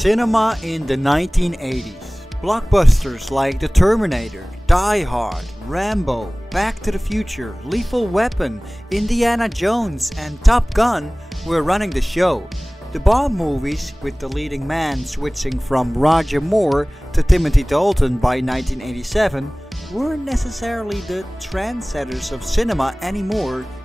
Cinema in the 1980s. Blockbusters like The Terminator, Die Hard, Rambo, Back to the Future, Lethal Weapon, Indiana Jones, and Top Gun were running the show. The Bond movies, with the leading man switching from Roger Moore to Timothy Dalton by 1987, weren't necessarily the trendsetters of cinema anymore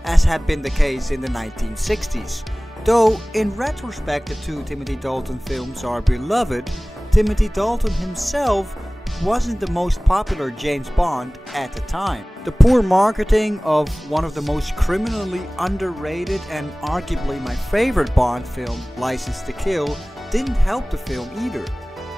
as had been the case in the 1960s. Though in retrospect the two Timothy Dalton films are beloved, Timothy Dalton himself wasn't the most popular James Bond at the time. The poor marketing of one of the most criminally underrated and arguably my favorite Bond film, License to Kill, didn't help the film either.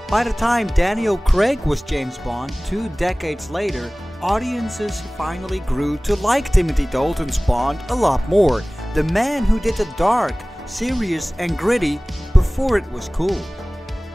By the time Daniel Craig was James Bond, two decades later, audiences finally grew to like Timothy Dalton's Bond a lot more. The man who did the dark, serious and gritty before it was cool.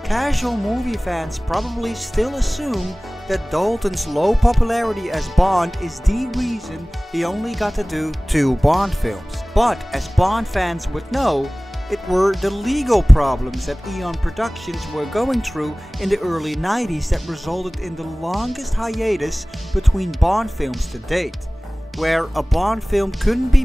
Casual movie fans probably still assume that Dalton's low popularity as Bond is the reason he only got to do two Bond films. But as Bond fans would know, it were the legal problems that Eon Productions were going through in the early 90s that resulted in the longest hiatus between Bond films to date, where a Bond film couldn't be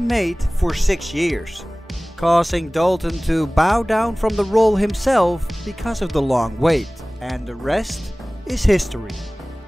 made for six years, causing Dalton to bow down from the role himself because of the long wait, and the rest is history.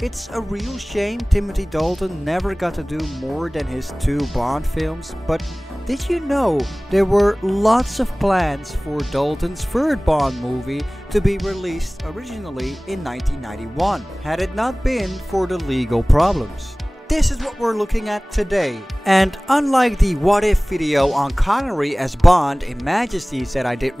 It's a real shame Timothy Dalton never got to do more than his two Bond films, but did you know there were lots of plans for Dalton's third Bond movie to be released originally in 1991, had it not been for the legal problems? This is what we're looking at today. And unlike the what if video on Connery as Bond in Majesties that I did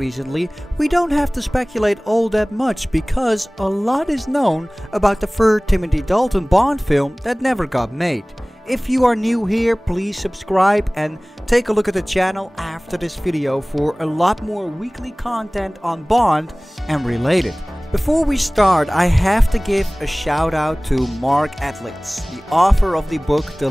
recently, we don't have to speculate all that much because a lot is known about the third Timothy Dalton Bond film that never got made. If you are new here, please subscribe and take a look at the channel after this video for a lot more weekly content on Bond and related. Before we start, I have to give a shout out to Mark Edlitz, the author of the book The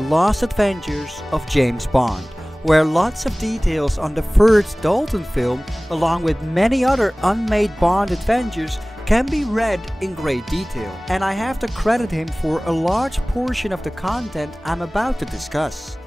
Lost Adventures of James Bond, where lots of details on the first Dalton film, along with many other unmade Bond adventures, can be read in great detail, and I have to credit him for a large portion of the content I'm about to discuss.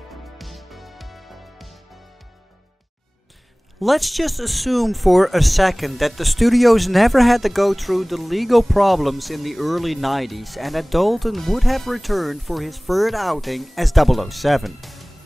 Let's just assume for a second that the studios never had to go through the legal problems in the early 90s and that Dalton would have returned for his third outing as 007.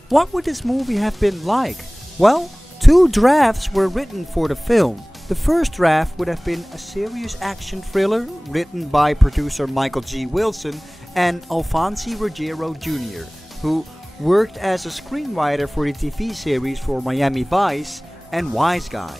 What would this movie have been like? Well, two drafts were written for the film, the first draft would have been a serious action thriller written by producer Michael G. Wilson and Alfonse Ruggiero Jr., who worked as a screenwriter for the TV series for Miami Vice and Wise Guy.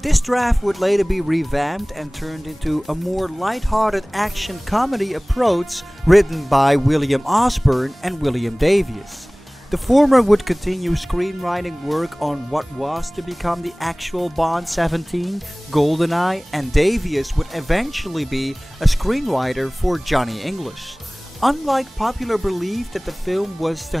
This draft would later be revamped and turned into a more light-hearted action comedy approach written by William Osborne and William Davies. The former would continue screenwriting work on what was to become the actual Bond 17, GoldenEye, and Davies would eventually be a screenwriter for Johnny English. Unlike popular belief that the film was to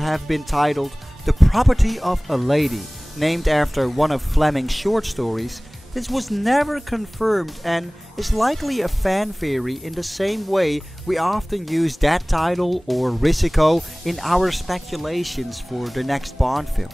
have been titled The Property of a Lady, named after one of Fleming's short stories, this was never confirmed and is likely a fan theory in the same way we often use that title or Risico in our speculations for the next Bond film.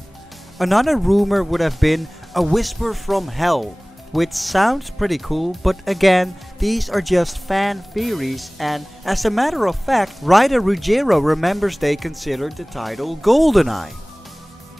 Another rumor would have been A Whisper from Hell, which sounds pretty cool, but again, these are just fan theories and as a matter of fact, writer Ruggiero remembers they considered the title GoldenEye.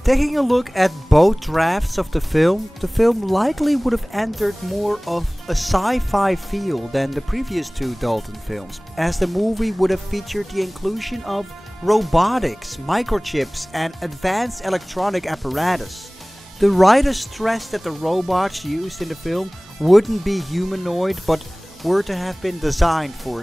Taking a look at both drafts of the film, the film likely would have entered more of a sci-fi feel than the previous two Dalton films, as the movie would have featured the inclusion of robotics, microchips, and advanced electronic apparatus. The writer stressed that the robots used in the film wouldn't be humanoid but were to have been designed for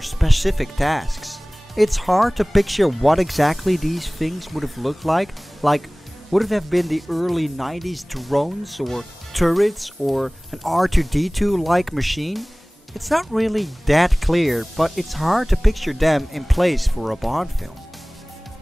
specific tasks. It's hard to picture what exactly these things would have looked like, like would it have been the early 90s drones or turrets or an R2D2 like machine? It's not really that clear, but it's hard to picture them in place for a Bond film.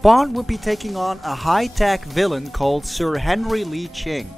Bond would be taking on a high-tech villain called Sir Henry Lee Ching,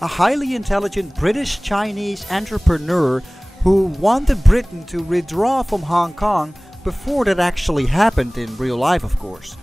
a highly intelligent British-Chinese entrepreneur who wanted Britain to withdraw from Hong Kong before that actually happened in real life of course.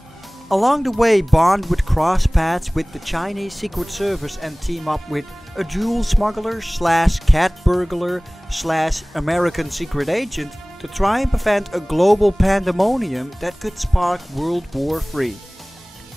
Along the way Bond would cross paths with the Chinese Secret Service and team up with a jewel smuggler slash cat burglar slash American secret agent to try and prevent a global pandemonium that could spark World War III.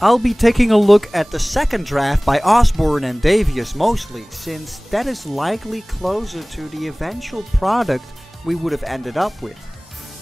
I'll be taking a look at the second draft by Osborne and Davies mostly, since that is likely closer to the eventual product we would have ended up with.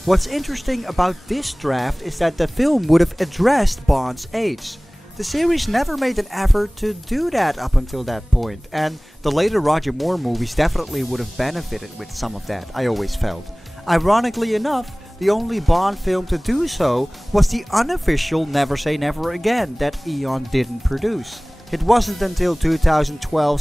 What's interesting about this draft is that the film would have addressed Bond's age. The series never made an effort to do that up until that point, and the later Roger Moore movies definitely would have benefited with some of that, I always felt. Ironically enough, the only Bond film to do so was the unofficial Never Say Never Again that Eon didn't produce. It wasn't until 2012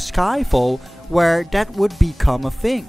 Skyfall where that would become a thing.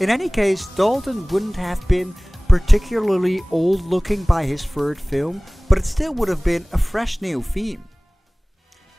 In any case, Dalton wouldn't have been particularly old looking by his third film, but it still would have been a fresh new theme.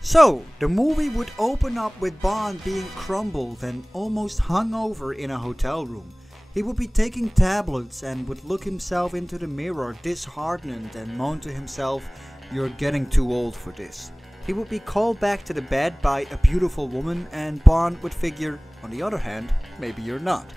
So, the movie would open up with Bond being crumbled and almost hungover in a hotel room. He would be taking tablets and would look himself into the mirror disheartened and moan to himself, you're getting too old for this. He would be called back to the bed by a beautiful woman and Bond would figure, on the other hand, maybe you're not.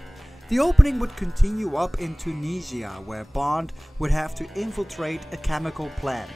The opening would continue up in Tunisia where Bond would have to infiltrate a chemical plant.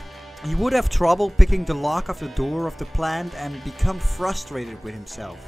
He would have trouble picking the lock of the door of the plant and become frustrated with himself.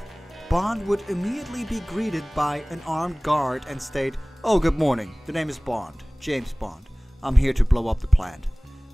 Bond would immediately be greeted by an armed guard and state, Oh good morning, the name is Bond, James Bond. I'm here to blow up the plant.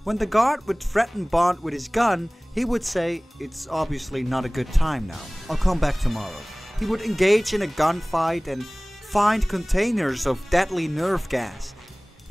When the guard would threaten Bond with his gun, he would say, It's obviously not a good time now, I'll come back tomorrow. He would engage in a gunfight and find containers of deadly nerve gas.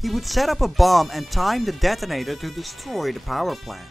He would set up a bomb and time the detonator to destroy the power plant.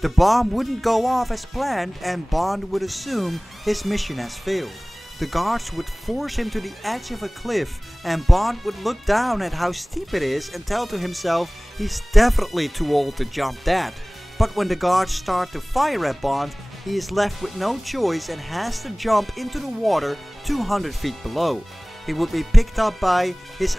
The bomb wouldn't go off as planned and Bond would assume his mission has failed. The guards would force him to the edge of a cliff and Bond would look down at how steep it is and tell to himself he's definitely too old to jump that. But when the guards start to fire at Bond, he is left with no choice and has to jump into the water 200 feet below. He would be picked up by his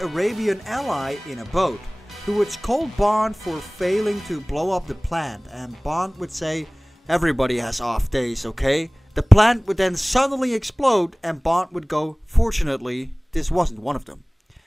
Arabian ally in a boat who would scold Bond for failing to blow up the plant and Bond would say, everybody has off days, okay? The plant would then suddenly explode and Bond would go, fortunately, this wasn't one of them.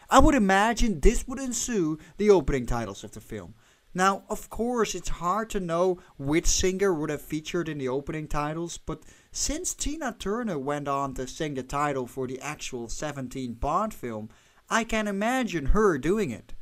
I would imagine this would ensue the opening titles of the film. Now, of course, it's hard to know which singer would have featured in the opening titles, but since Tina Turner went on to sing the title for the actual 17 Bond film, I can imagine her doing it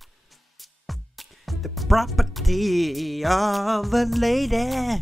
the property of a lady.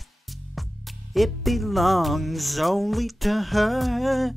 It belongs only to her.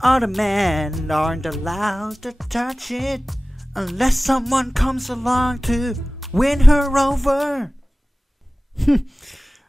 Other men aren't allowed to touch it unless someone comes along to win her over.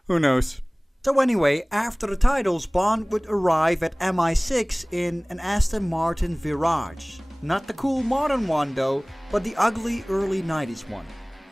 Who knows? So anyway, after the titles, Bond would arrive at MI6 in an Aston Martin Virage. Not the cool modern one though, but the ugly early 90s one.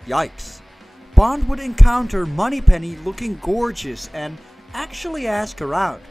Yikes. Bond would encounter Moneypenny looking gorgeous and actually ask her out.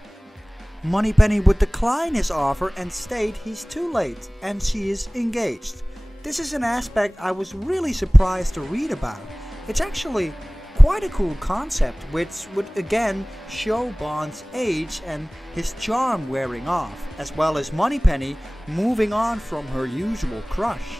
Moneypenny would decline his offer and state he's too late and she is engaged. This is an aspect I was really surprised to read about. It's actually quite a cool concept which would again show Bond's age and his charm wearing off, as well as Moneypenny moving on from her usual crush.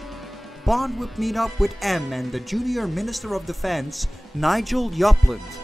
Bond would meet up with M and the junior Minister of Defense, Nigel Yupland,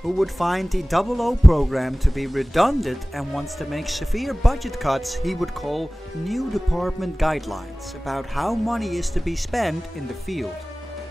who would find the 00 program to be redundant and wants to make severe budget cuts he would call new department guidelines about how money is to be spent in the field.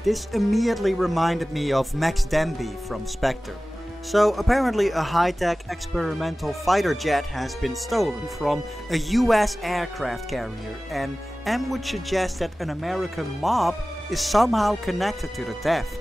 This immediately reminded me of Max Denbigh from Spectre. So apparently a high-tech experimental fighter jet has been stolen from a US aircraft carrier and M would suggest that an American mob is somehow connected to the theft.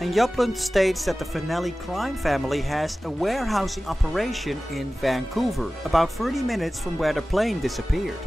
And Yupland states that the Finelli crime family has a warehousing operation in Vancouver, about 30 minutes from where the plane disappeared.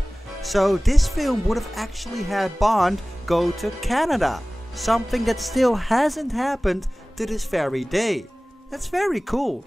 So this film would have actually had Bond go to Canada, something that still hasn't happened to this very day. That's very cool.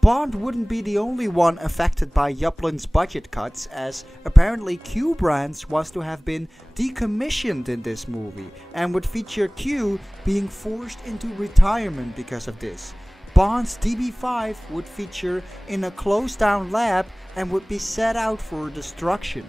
Bond wouldn't be the only one affected by Yupland's budget cuts as apparently Q Branch was to have been decommissioned in this movie and would feature Q being forced into retirement because of this. Bond's DB5 would feature in a closed down lab and would be set out for destruction.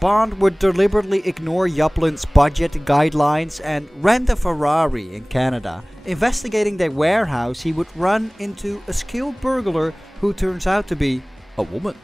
Bond would deliberately ignore Yupland's budget guidelines and rent a Ferrari in Canada. Investigating their warehouse, he would run into a skilled burglar who turns out to be a woman.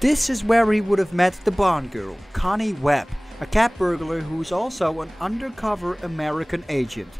This is where he would have met the Bond girl, Connie Webb, a cat burglar who's also an undercover American agent.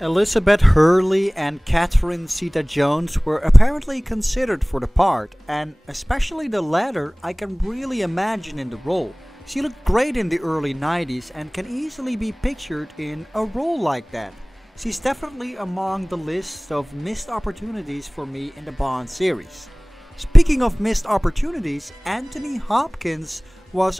Elizabeth Hurley and Catherine Zeta-Jones were apparently considered for the part, and especially the latter I can really imagine in the role. She looked great in the early 90s and can easily be pictured in a role like that. She's definitely among the list of missed opportunities for me in the Bond series. Speaking of missed opportunities, Anthony Hopkins was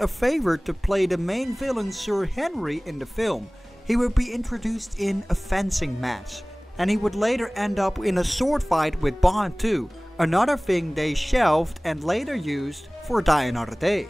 a favorite to play the main villain Sir Henry in the film. He would be introduced in a fencing match, and he would later end up in a sword fight with Bond too, another thing they shelved and later used for Die Another Day.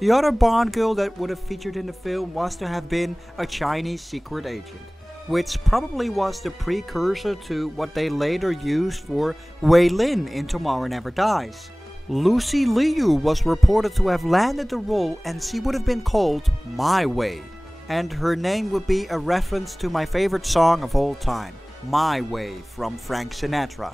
The other Bond girl that would have featured in the film was to have been a Chinese secret agent, which probably was the precursor to what they later used for Wai Lin in Tomorrow Never Dies. Lucy Liu was reported to have landed the role and she would have been called My Way, and her name would be a reference to my favorite song of all time, My Way from Frank Sinatra,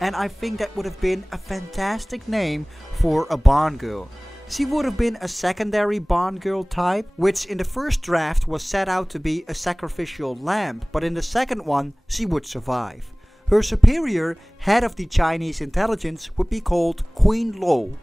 and I think that would have been a fantastic name for a Bond girl. She would have been a secondary Bond girl type, which in the first draft was set out to be a sacrificial lamb, but in the second one she would survive. Her superior, head of the Chinese intelligence, would be called Queen Lo.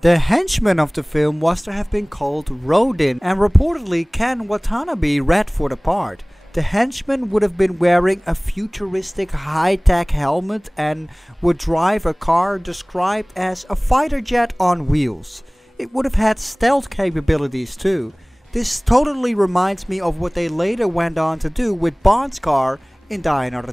The henchman of the film was to have been called Rodin, and reportedly Ken Watanabe read for the part. The henchman would have been wearing a futuristic high-tech helmet and would drive a car described as a fighter jet on wheels. It would have had stealth capabilities too. This totally reminds me of what they later went on to do with Bond's car in Die Another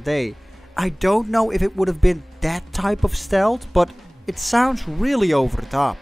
Day. I don't know if it would have been that type of stealth, but it sounds really over the top.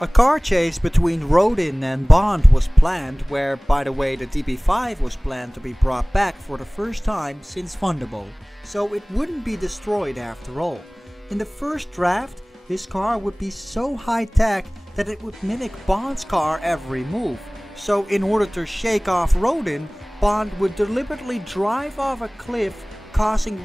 A car chase between Rodin and Bond was planned, where by the way the DB5 was planned to be brought back for the first time since Thunderball, so it wouldn't be destroyed after all. In the first draft, his car would be so high tech that it would mimic Bond's car every move. So in order to shake off Rodin, Bond would deliberately drive off a cliff causing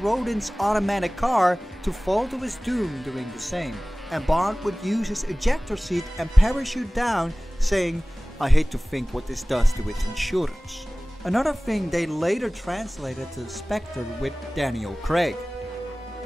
Rodin's automatic car to fall to his doom doing the same. And Bond would use his ejector seat and parachute down saying, I hate to think what this does to its insurance. Another thing they later translated to Spectre with Daniel Craig.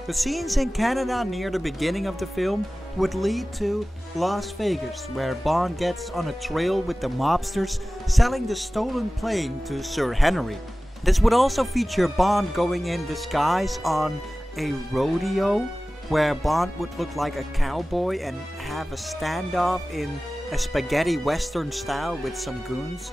The scenes in Canada near the beginning of the film would lead to Las Vegas, where Bond gets on a trail with the mobsters selling the stolen plane to Sir Henry. This would also feature Bond going in disguise on a rodeo, where Bond would look like a cowboy and have a standoff in a spaghetti western style with some goons.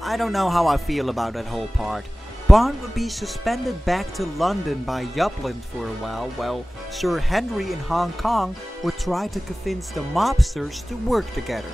I don't know how I feel about that whole part. Bond would be suspended back to London by Yupland for a while, while Sir Henry in Hong Kong would try to convince the mobsters to work together.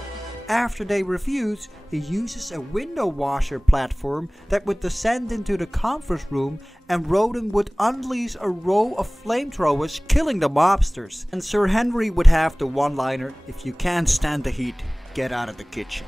After they refuse, he uses a window washer platform that would descend into the conference room and Rodin would unleash a row of flamethrowers killing the mobsters. And Sir Henry would have the one-liner, if you can't stand the heat, get out of the kitchen.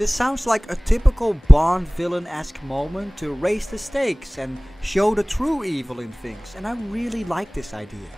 This sounds like a typical Bond villain-esque moment to raise the stakes and show the true evil in things, and I really like this idea.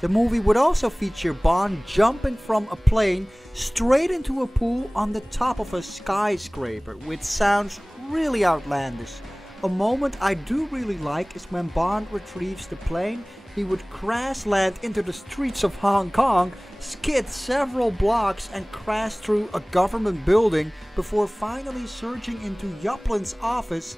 The movie would also feature Bond jumping from a plane straight into a pool on the top of a skyscraper, which sounds really outlandish. A moment I do really like is when Bond retrieves the plane he would crash land into the streets of Hong Kong, skid several blocks and crash through a government building before finally surging into Yupland's office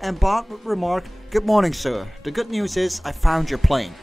and Bond would remark, Good morning sir, the good news is I found your plane.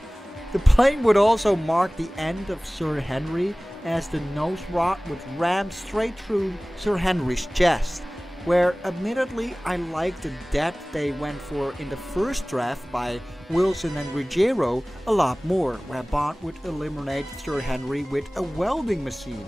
The plane would also mark the end of Sir Henry as the nose rod would ram straight through Sir Henry's chest. where admittedly I liked the depth they went for in the first draft by Wilson and Ruggiero a lot more, where Bond would eliminate Sir Henry with a welding machine.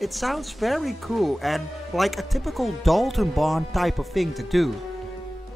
It sounds very cool and like a typical Dalton Bond type of thing to do.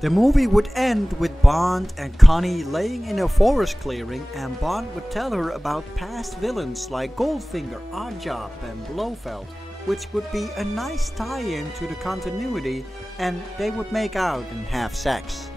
The movie would end with Bond and Connie laying in a forest clearing and Bond would tell her about past villains like Goldfinger, Oddjob and Blofeld, which would be a nice tie-in to the continuity and they would make out and have sex.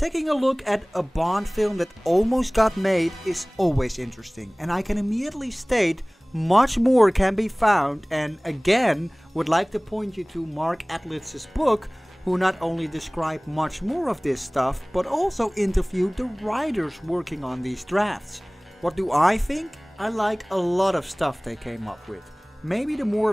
Taking a look at a Bond film that almost got made is always interesting and I can immediately state much more can be found and again would like to point you to Mark Edlitz's book who not only describe much more of this stuff but also interviewed the writers working on these drafts. What do I think? I like a lot of stuff they came up with. Maybe the more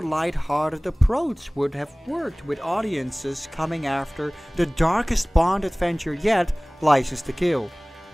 light-hearted approach would have worked with audiences coming after the darkest Bond adventure yet, License to Kill.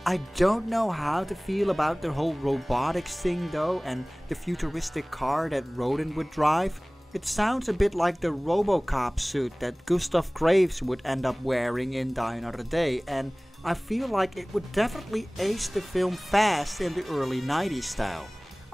I don't know how to feel about the whole robotics thing though and the futuristic car that Rodin would drive. It sounds a bit like the Robocop suit that Gustav Graves would end up wearing in Die Another Day and I feel like it would definitely ace the film fast in the early 90s style.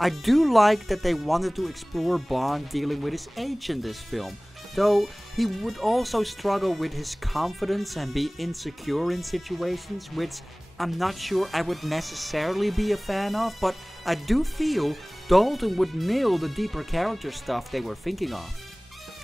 I do like that they wanted to explore Bond dealing with his age in this film, though he would also struggle with his confidence and be insecure in situations which I'm not sure I would necessarily be a fan of, but I do feel Dalton would nail the deeper character stuff they were thinking of.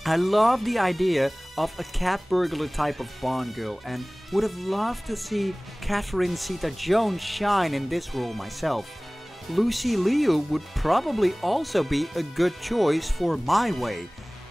I love the idea of a cat burglar type of Bond girl and would have loved to see Catherine Zeta-Jones shine in this role myself. Lucy Liu would probably also be a good choice for my way,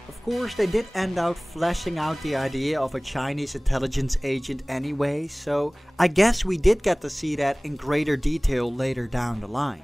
of course, they did end out fleshing out the idea of a Chinese intelligence agent anyway, so I guess we did get to see that in greater detail later down the line.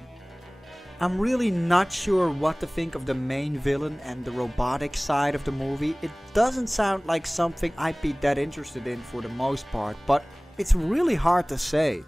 I'm really not sure what to think of the main villain and the robotic side of the movie. It doesn't sound like something I'd be that interested in for the most part, but it's really hard to say.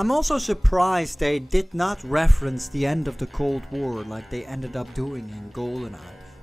I'm also surprised they did not reference the end of the Cold War like they ended up doing in GoldenEye.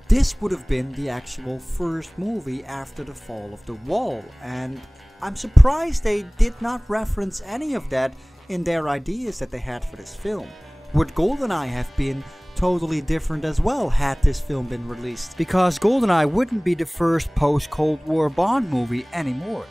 This would have been the actual first movie after the fall of the wall, and I'm surprised they did not reference any of that in their ideas that they had for this film. Would GoldenEye have been totally different as well had this film been released? Because GoldenEye wouldn't be the first post-Cold War Bond movie anymore.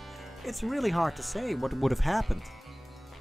It's really hard to say what would have happened.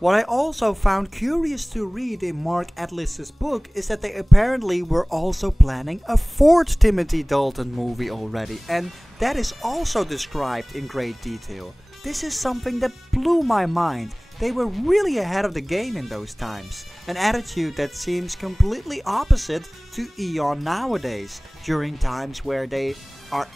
What I also found curious to read in Mark Edlitz's book is that they apparently were also planning a fourth Timothy Dalton movie already and that is also described in great detail. This is something that blew my mind. They were really ahead of the game in those times, an attitude that seems completely opposite to Eon nowadays, during times where they are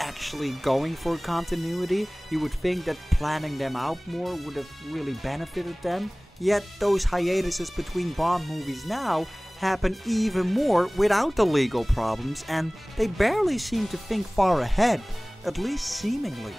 actually going for continuity, you would think that planning them out more would have really benefited them. Yet those hiatuses between Bond movies now happen even more without the legal problems and they barely seem to think far ahead, at least seemingly.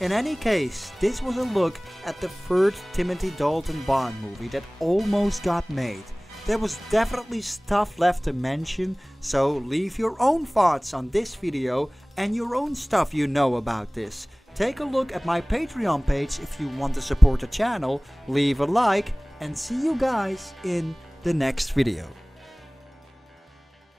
In any case, this was a look at the third Timothy Dalton Bond movie that almost got made. There was definitely stuff left to mention, so leave your own thoughts on this video and your own stuff you know about this. Take a look at my Patreon page if you want to support the channel, leave a like, and see you guys in the next video.